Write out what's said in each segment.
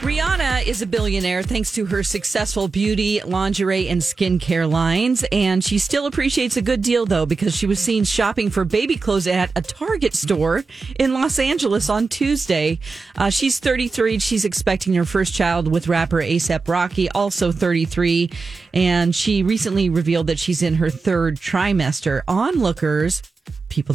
Rihanna is a billionaire thanks to her successful beauty, lingerie, and skincare lines. And she still appreciates a good deal, though, because she was seen shopping for baby clothes at a Target store in Los Angeles on Tuesday. Uh, she's 33. She's expecting her first child with rapper ASAP Rocky, also 33. And she recently revealed that she's in her third trimester. Onlookers, people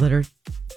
that are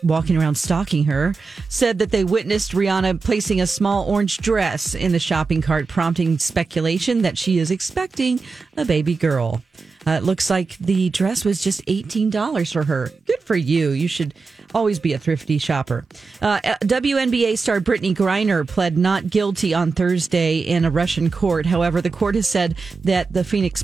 walking around stalking her, said that they witnessed Rihanna placing a small orange dress in the shopping cart, prompting speculation that she is expecting a baby girl. Uh, it looks like the dress was just $18 for her. Good for you. You should always be a thrifty shopper. Uh, WNBA star Brittney Griner pled not guilty on Thursday in a Russian court. However, the court has said that the Phoenix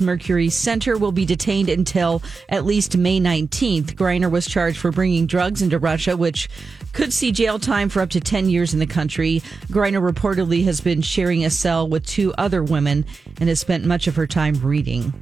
Mercury Center will be detained until at least May 19th. Griner was charged for bringing drugs into Russia, which could see jail time for up to 10 years in the country. Griner reportedly has been sharing a cell with two other women and has spent much of her time reading.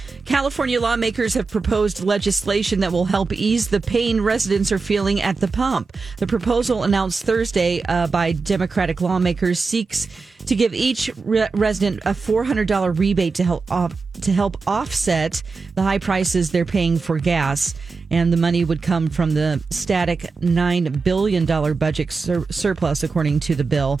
California lawmakers have proposed legislation that will help ease the pain residents are feeling at the pump. The proposal announced Thursday uh, by Democratic lawmakers seeks to give each re- resident a $400 rebate to help off, to help offset the high prices they're paying for gas. And the money would come from the static $9 billion budget sur- surplus, according to the bill.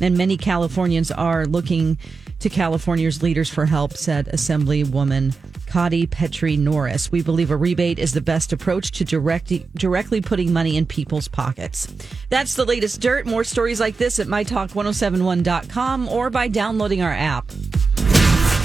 And many Californians are looking to California's leaders for help, said Assemblywoman Cottie Petrie Norris. We believe a rebate is the best approach to directly, directly putting money in people's pockets. That's the latest dirt. More stories like this at mytalk1071.com or by downloading our app.